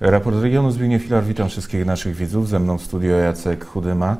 Raport regionu Zbigniew Filar, witam wszystkich naszych widzów. Ze mną w studio Jacek Chudyma,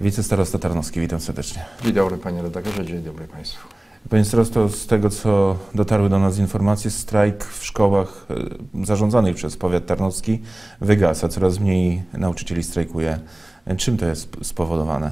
wicestarosta Tarnowski. Witam serdecznie. Dzień dobry panie redaktorze, dzień dobry państwu. Panie starosto, z tego co dotarły do nas informacje, strajk w szkołach e, zarządzanych przez powiat tarnowski wygasa. Coraz mniej nauczycieli strajkuje. Czym to jest spowodowane?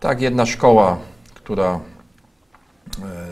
Tak, jedna szkoła, która,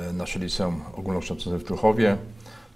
e, nasze liceum ogólnokształcące w Truchowie,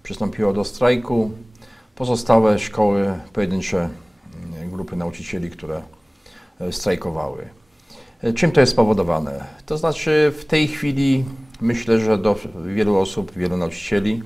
przystąpiła do strajku. Pozostałe szkoły, pojedyncze mm, grupy nauczycieli, które e, strajkowały. E, Czym to jest spowodowane? To znaczy w tej chwili myślę, że do wielu osób, wielu nauczycieli,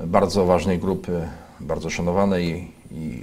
e, bardzo ważnej grupy, bardzo szanowanej i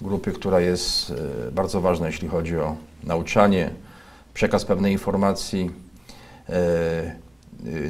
grupy, która jest bardzo ważna, jeśli chodzi o nauczanie, przekaz pewnej informacji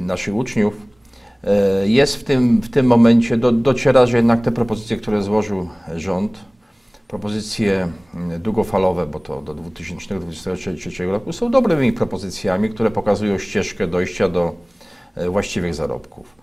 naszych uczniów, jest w tym, w tym momencie, do, dociera, że jednak te propozycje, które złożył rząd, propozycje mm, długofalowe, bo to do 2023 roku, są dobrymi propozycjami, które pokazują ścieżkę dojścia do e, właściwych zarobków.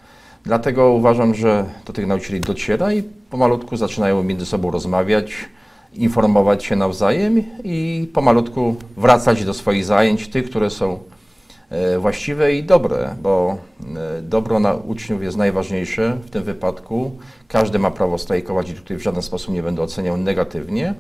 Dlatego uważam, że do tych nauczycieli dociera i pomalutku zaczynają między sobą rozmawiać, informować się nawzajem i pomalutku wracać do swoich zajęć, tych, które są e, właściwe i dobre, bo e, dobro na uczniów jest najważniejsze w tym wypadku. Każdy ma prawo strajkować i tutaj w żaden sposób nie będę oceniał negatywnie,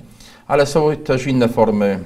ale są też inne formy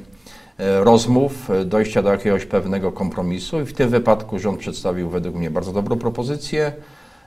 e, rozmów, e, dojścia do jakiegoś pewnego kompromisu i w tym wypadku rząd przedstawił według mnie bardzo dobrą propozycję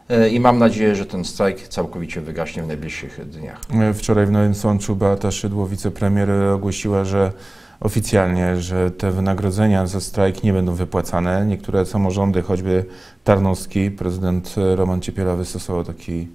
e, i mam nadzieję, że ten strajk całkowicie wygaśnie w najbliższych dniach. Wczoraj w Nowym Sączu Beata Szydło, wicepremier, ogłosiła, że oficjalnie, że te wynagrodzenia za strajk nie będą wypłacane. Niektóre samorządy, choćby Tarnowski, prezydent Roman Ciepiela wystosował taki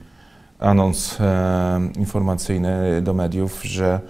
anons e, informacyjny do mediów, że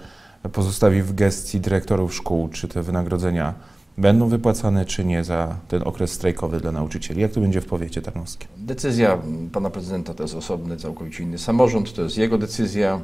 pozostawi w gestii dyrektorów szkół, czy te wynagrodzenia będą wypłacane, czy nie za ten okres strajkowy dla nauczycieli. Jak to będzie w powiecie tarnowskim? Decyzja pana prezydenta to jest osobny, całkowicie inny samorząd, to jest jego decyzja.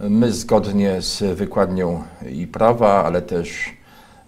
My zgodnie z wykładnią i prawa, ale też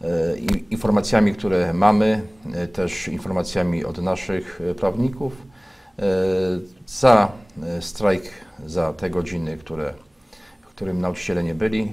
e, informacjami, które mamy, e, też informacjami od naszych prawników, e, za strajk, za te godziny, które, w którym nauczyciele nie byli,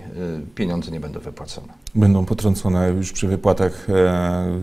pieniądze nie będą wypłacone. Będą potrącone już przy wypłatach,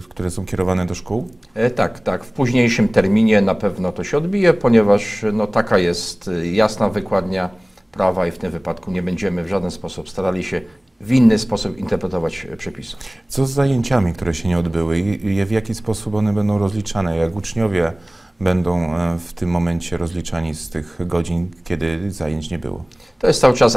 które są kierowane do szkół? Tak, tak. W późniejszym terminie na pewno to się odbije, ponieważ no, taka jest jasna wykładnia prawa i w tym wypadku nie będziemy w żaden sposób starali się w inny sposób interpretować przepisów. Co z zajęciami, które się nie odbyły i w jaki sposób one będą rozliczane? Jak uczniowie będą e, w tym momencie rozliczani z tych godzin, kiedy zajęć nie było? To jest cały czas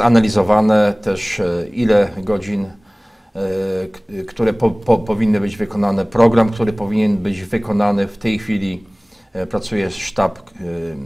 analizowane też e, ile godzin, e, które po, po, powinny być wykonane, program, który powinien być wykonany. W tej chwili pracuje sztab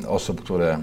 e, osób, które e,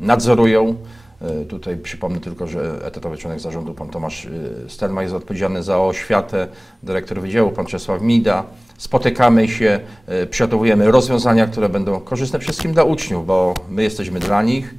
nadzorują. E, Tutaj przypomnę tylko, że etatowy członek zarządu, pan Tomasz e, Stelma jest odpowiedzialny za oświatę, dyrektor wydziału, pan Czesław Mida. Spotykamy się, e, przygotowujemy rozwiązania, które będą korzystne wszystkim dla uczniów, bo my jesteśmy dla nich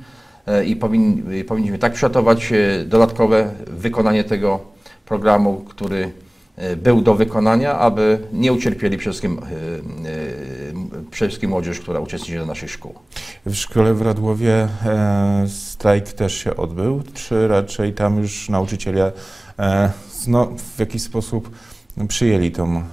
e, i powin, i powinniśmy tak przygotować e, dodatkowe wykonanie tego programu, który e, był do wykonania, aby nie ucierpieli przede wszystkim, e, e, przede wszystkim młodzież, która uczestniczy do naszych szkół. W szkole w Radłowie e, strajk też się odbył, czy raczej tam już nauczyciele e, no, w jakiś sposób przyjęli tą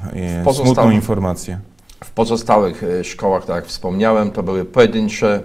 e, smutną informację? W pozostałych szkołach, tak jak wspomniałem, to były pojedyncze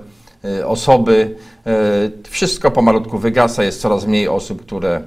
osoby. Wszystko pomalutku wygasa, jest coraz mniej osób, które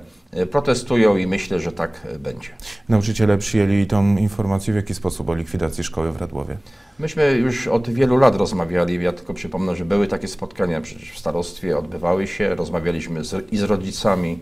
protestują i myślę, że tak będzie. Nauczyciele przyjęli tą informację w jaki sposób o likwidacji szkoły w Radłowie? Myśmy już od wielu lat rozmawiali, ja tylko przypomnę, że były takie spotkania przecież w starostwie, odbywały się, rozmawialiśmy z, i z rodzicami,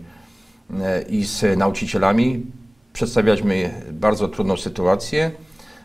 e, i z nauczycielami. Przedstawialiśmy bardzo trudną sytuację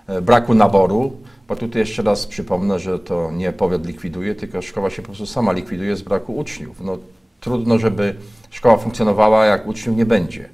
e, braku naboru, bo tutaj jeszcze raz przypomnę, że to nie powiat likwiduje, tylko szkoła się po prostu sama likwiduje z braku uczniów. No, trudno, żeby szkoła funkcjonowała, jak uczniów nie będzie.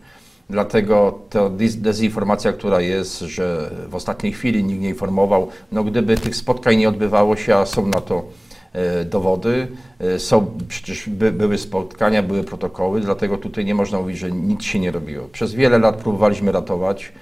Dlatego ta dezinformacja, która jest, że w ostatniej chwili nikt nie informował, no gdyby tych spotkań nie odbywało się, a są na to e, dowody, e, są, przecież by, były spotkania, były protokoły, dlatego tutaj nie można mówić, że nic się nie robiło. Przez wiele lat próbowaliśmy ratować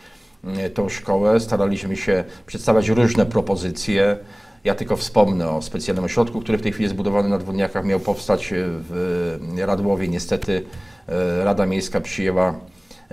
e, tą szkołę, staraliśmy się przedstawiać różne propozycje. Ja tylko wspomnę o specjalnym ośrodku, który w tej chwili jest zbudowany na Dwójniakach, miał powstać e, w Radłowie. Niestety Rada Miejska przyjęła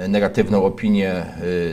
negatywną opinię.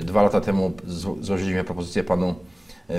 Dwa lata temu złożyliśmy propozycję panu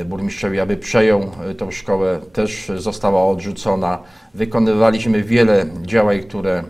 burmistrzowi, aby przejął tą szkołę. Też została odrzucona. Wykonywaliśmy wiele działań, które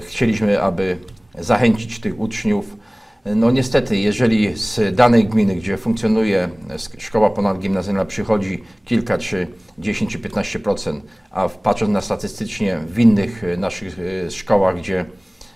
chcieliśmy, aby zachęcić tych uczniów. No niestety, jeżeli z danej gminy, gdzie funkcjonuje szkoła ponadgimnazjalna, przychodzi kilka, czy 10, czy 15%, a patrząc na statystycznie w innych naszych e, szkołach, gdzie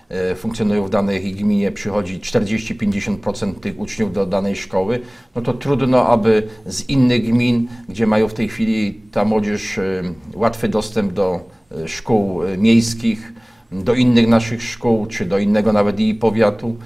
e, funkcjonują w danej gminie, przychodzi 40-50% tych uczniów do danej szkoły, no to trudno, aby z innych gmin, gdzie mają w tej chwili ta młodzież e, łatwy dostęp do szkół miejskich, do innych naszych szkół, czy do innego nawet i powiatu,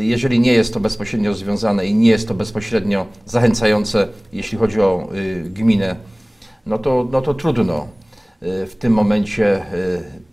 jeżeli nie jest to bezpośrednio związane i nie jest to bezpośrednio zachęcające, jeśli chodzi o yy, gminę, no to, no to trudno yy, w tym momencie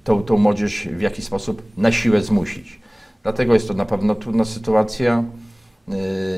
tą, tą młodzież w jakiś sposób na siłę zmusić. Dlatego jest to na pewno trudna sytuacja.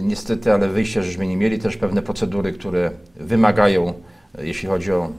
Niestety, ale wyjścia żeśmy nie mieli. Też pewne procedury, które wymagają, jeśli chodzi o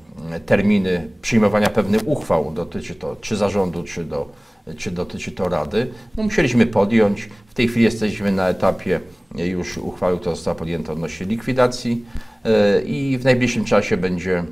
terminy przyjmowania pewnych uchwał, dotyczy to czy zarządu, czy do czy dotyczy to Rady, no musieliśmy podjąć. W tej chwili jesteśmy na etapie już uchwały, która została podjęta odnośnie likwidacji e, i w najbliższym czasie będzie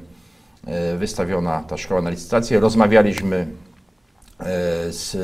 e, wystawiona ta szkoła na licytację. Rozmawialiśmy e, z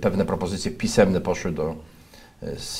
pewne propozycje pisemne poszły do,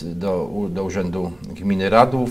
do, do Urzędu Gminy Radów.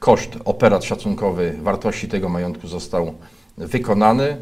Koszt, operat szacunkowy wartości tego majątku został wykonany.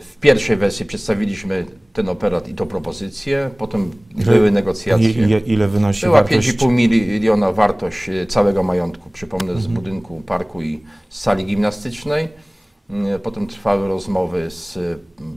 W pierwszej wersji przedstawiliśmy ten operat i tą propozycję, potem ile, były negocjacje. Ile, ile wynosi Była wartość? 5,5 miliona wartość e, całego majątku, przypomnę, mhm. z budynku parku i z sali gimnastycznej. E, potem trwały rozmowy z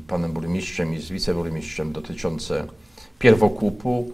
panem burmistrzem i z wiceburmistrzem dotyczące pierwokupu.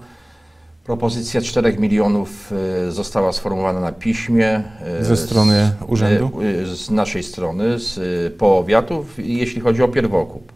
Propozycja 4 milionów e, została sformułowana na piśmie. E, Ze strony urzędu? E, z naszej strony, z powiatów, jeśli chodzi o pierwokup.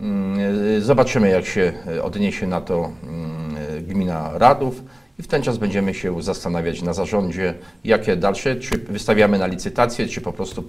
Mm, zobaczymy, jak się odniesie na to mm, gmina Radów i w ten czas będziemy się zastanawiać na zarządzie, jakie dalsze, czy wystawiamy na licytację, czy po prostu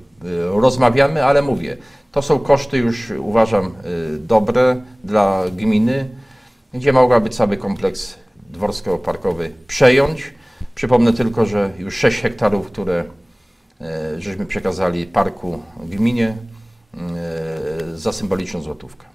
rozmawiamy, ale mówię, to są koszty już uważam dobre dla gminy, gdzie mogłaby cały kompleks dworsko-parkowy przejąć. Przypomnę tylko, że już 6 hektarów, które e, żeśmy przekazali parku gminie e, za symboliczną złotówkę. E,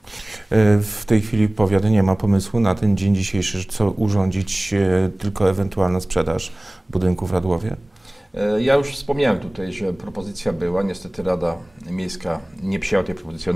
w tej chwili powiat nie ma pomysłu na ten dzień dzisiejszy, co urządzić, tylko ewentualna sprzedaż budynku w Radłowie? E, ja już wspomniałem tutaj, że propozycja była. Niestety Rada Miejska nie przyjęła tej propozycji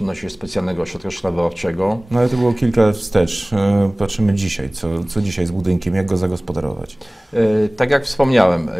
odnośnie specjalnego ośrodka szlabowawczego. No ale to było kilka lat wstecz. E, patrzymy dzisiaj, co, co dzisiaj z budynkiem, jak go zagospodarować. E, tak jak wspomniałem,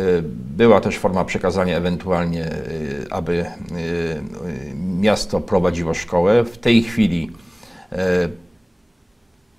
była też forma przekazania ewentualnie, aby miasto prowadziło szkołę. W tej chwili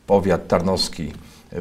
powiat tarnowski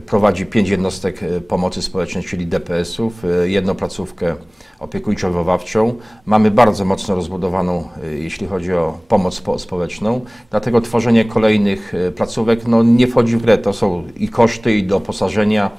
prowadzi pięć jednostek e, pomocy społecznej, czyli DPS-ów, e, jedną placówkę opiekuńczo-wychowawczą. Mamy bardzo mocno rozbudowaną, e, jeśli chodzi o pomoc społeczną, dlatego tworzenie kolejnych placówek no, nie wchodzi w grę. To są i koszty, i doposażenia,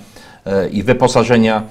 i wyposażenia.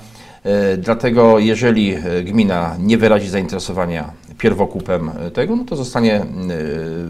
Dlatego jeżeli gmina nie wyrazi zainteresowania pierwokupem tego, no to zostanie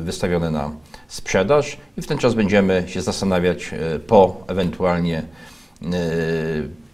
wystawione na sprzedaż i w ten czas będziemy się zastanawiać e, po ewentualnie e,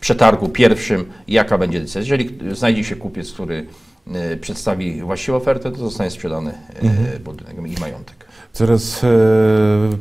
przetargu pierwszym, jaka będzie decyzja. Jeżeli znajdzie się kupiec, który e, przedstawi właściwą ofertę, to zostanie sprzedany mhm. budynek i majątek. Coraz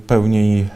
pełniej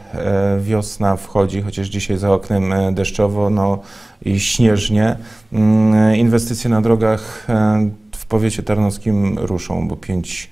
wiosna wchodzi, chociaż dzisiaj za oknem deszczowo no i śnieżnie. Mm, inwestycje na drogach powiecie tarnowskim ruszą, bo pięć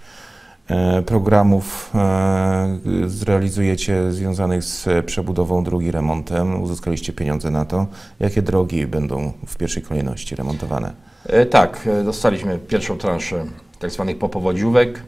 E, programów e, zrealizujecie związanych z przebudową drogi, remontem? Uzyskaliście pieniądze na to. Jakie drogi będą w pierwszej kolejności remontowane? E, tak, dostaliśmy pierwszą transzę tak zwanych popowodziówek.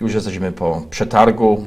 Już jesteśmy po przetargu.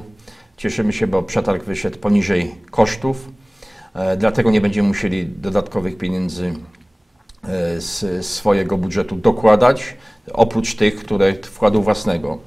Cieszymy się, bo przetarg wyszedł poniżej kosztów, dlatego nie będziemy musieli dodatkowych pieniędzy z swojego budżetu dokładać, oprócz tych, które wkładu własnego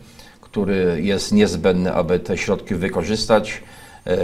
który jest niezbędny, aby te środki wykorzystać. E,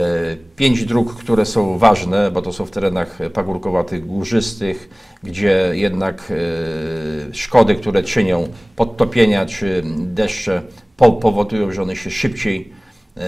pięć dróg, które są ważne, bo to są w terenach pagórkowatych, górzystych, gdzie jednak e, szkody, które czynią podtopienia czy deszcze powodują, że one się szybciej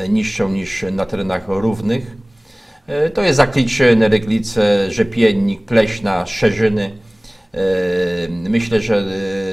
niższą niż na terenach równych. To jest Zaklicze, Neryglice, Rzepiennik, Pleśna, Szerzyny. Myślę, że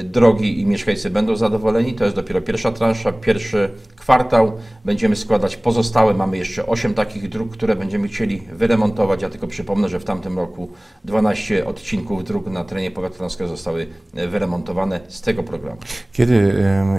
drogi i mieszkańcy będą zadowoleni. To jest dopiero pierwsza transza, pierwszy kwartał. Będziemy składać pozostałe. Mamy jeszcze 8 takich dróg, które będziemy chcieli wyremontować. Ja tylko przypomnę, że w tamtym roku 12 odcinków dróg na terenie powiatu tarnowskiego zostały wyremontowane z tego programu. Kiedy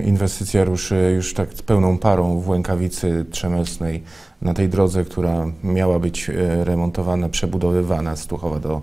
inwestycja ruszy już tak pełną parą w Łękawicy Trzemesnej na tej drodze, która miała być remontowana, przebudowywana z Tuchowa do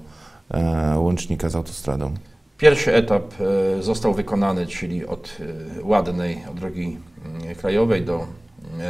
łącznika z autostradą? Pierwszy etap e, został wykonany, czyli od Ładnej, od drogi mm, krajowej do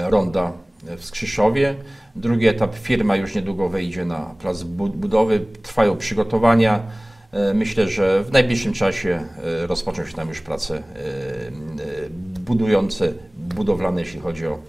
ronda w Skrzyszowie. Drugi etap firma już niedługo wejdzie na plac budowy. Trwają przygotowania. Myślę, że w najbliższym czasie rozpoczną się tam już prace budujące, budowlane, jeśli chodzi o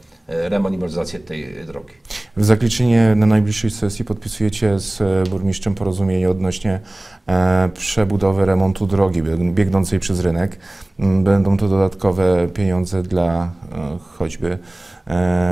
modernizację tej drogi. W Zakliczynie na najbliższej sesji podpisujecie z e, burmistrzem porozumienie odnośnie e, przebudowy remontu drogi biegnącej przez rynek. Mm, będą to dodatkowe pieniądze dla e, choćby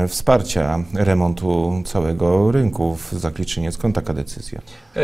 wsparcia remontu całego rynku w Zakliczynie. Skąd taka decyzja?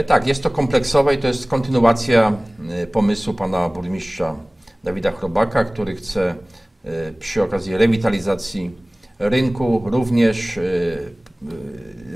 Tak, jest to kompleksowe i to jest kontynuacja pomysłu pana burmistrza Dawida Chrobaka, który chce przy okazji rewitalizacji rynku również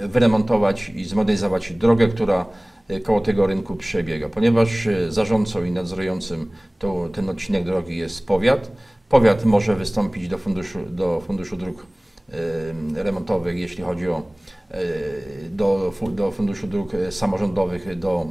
wyremontować i zmodernizować drogę, która y, koło tego rynku przebiega. Ponieważ zarządcą i nadzorującym to, ten odcinek drogi jest powiat, powiat może wystąpić do funduszu, do funduszu dróg remontowych, jeśli chodzi o do, do Funduszu Dróg Samorządowych, do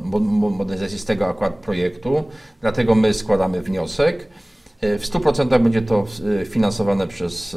modernizacji z tego akurat projektu. Dlatego my składamy wniosek. W 100% będzie to e, finansowane przez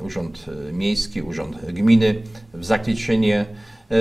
e, Urząd Miejski, Urząd Gminy w Zakliczynie. E,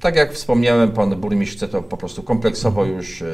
tak jak wspomniałem, pan burmistrz chce to po prostu kompleksowo już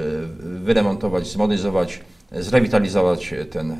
wyremontować, zmodernizować, zrewitalizować ten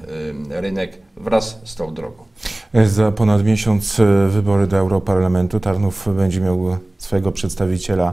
rynek wraz z tą drogą. Za ponad miesiąc wybory do Europarlamentu. Tarnów będzie miał swojego przedstawiciela,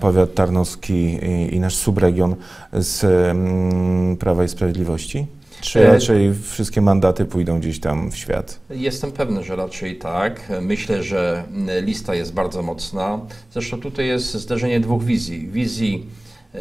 powiat tarnowski i nasz subregion z mm, Prawa i Sprawiedliwości. Czy e, raczej wszystkie mandaty pójdą gdzieś tam w świat? Jestem pewny, że raczej tak. Myślę, że lista jest bardzo mocna. Zresztą tutaj jest zderzenie dwóch wizji. Wizji e,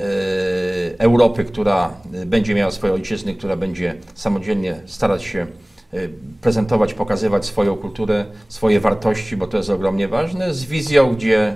Europy, która będzie miała swoje ojczyzny, która będzie samodzielnie starać się e, prezentować, pokazywać swoją kulturę, swoje wartości, bo to jest ogromnie ważne, z wizją, gdzie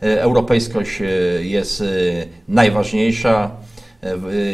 europejskość jest najważniejsza, E,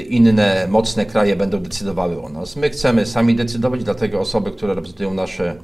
inne mocne kraje będą decydowały o nas. My chcemy sami decydować, dlatego osoby, które reprezentują nasze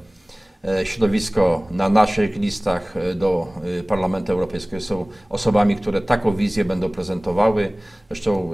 e, środowisko na naszych listach e, do Parlamentu Europejskiego są osobami, które taką wizję będą prezentowały. Zresztą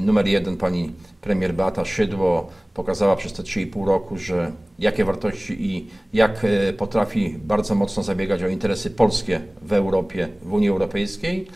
numer jeden pani premier Beata Szydło pokazała przez te 3,5 roku, że jakie wartości i jak potrafi bardzo mocno zabiegać o interesy polskie w Europie, w Unii Europejskiej.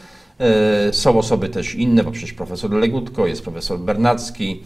E, są osoby też inne, bo przecież profesor Legutko, jest profesor Bernacki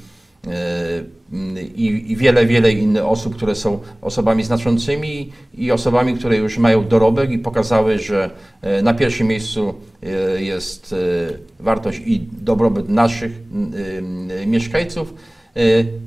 e, i, i wiele, wiele innych osób, które są osobami znaczącymi i osobami, które już mają dorobek i pokazały, że e, na pierwszym miejscu jest wartość i dobrobyt naszych mieszkańców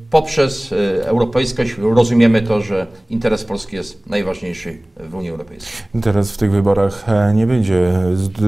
poprzez y, europejskość rozumiemy to, że interes Polski jest najważniejszy w Unii Europejskiej. Teraz w tych wyborach e, nie będzie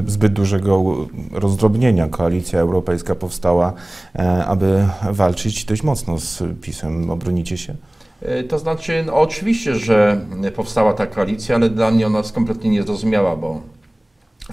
zbyt dużego rozdrobnienia. Koalicja Europejska powstała, e, aby walczyć dość mocno z PiSem. Obronicie się? E, to znaczy, no oczywiście, że powstała ta koalicja, ale dla mnie ona jest kompletnie niezrozumiała, bo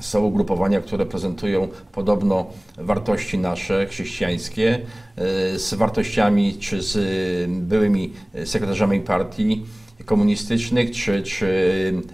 są ugrupowania, które prezentują podobno wartości nasze, chrześcijańskie, e, z wartościami czy z e, byłymi sekretarzami partii komunistycznych, czy, czy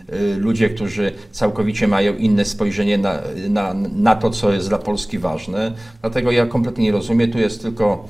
e, ludzie, którzy całkowicie mają inne spojrzenie na, na, na to, co jest dla Polski ważne. Dlatego ja kompletnie nie rozumiem. Tu jest tylko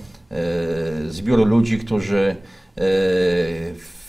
zbiór ludzi, którzy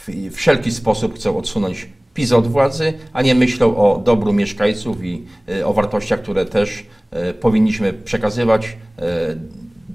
w wszelki sposób chcą odsunąć PiS od władzy, a nie myślą o dobru mieszkańców i e, o wartościach, które też e, powinniśmy przekazywać e,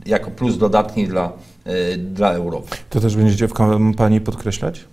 jako plus dodatni dla, dla Europy. To też będziecie w kampanii podkreślać?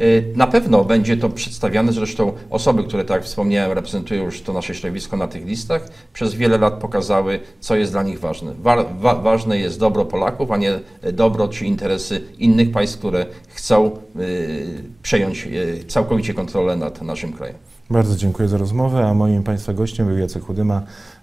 Y, Na pewno będzie to przedstawiane, zresztą osoby, które, tak jak wspomniałem, reprezentują już to nasze środowisko na tych listach, przez wiele lat pokazały, co jest dla nich ważne. Wa wa ważne jest dobro Polaków, a nie dobro czy interesy innych państw, które chcą y, przejąć y, całkowicie kontrolę nad naszym krajem. Bardzo dziękuję za rozmowę, a moim Państwa gościem był Jacek Chudyma,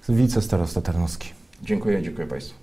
wicestarosta tarnowski. Dziękuję, dziękuję Państwu.